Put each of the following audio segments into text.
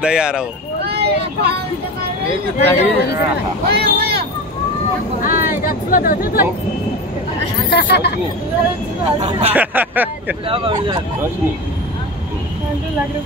नहीं आ रहा हूँ।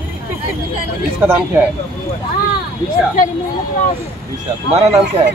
इसका नाम क्या है? दिशा तुम्हारा नाम क्या है?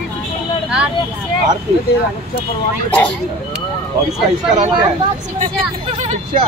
आरती और इसका इसका नाम क्या है शिक्षा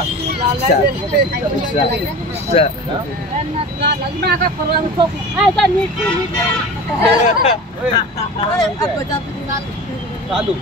साधु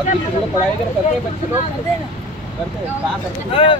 अभी तुम लोग पढ़ाई करते हैं बच्चे लोग करते हैं क्या करते हैं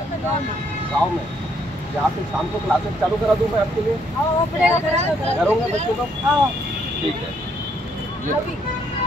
गाँव में यहाँ से शाम को क्लासेस चालू करा दूँ मैं आपके लिए करूँगा बच्चों को। ठीक है। Yeah.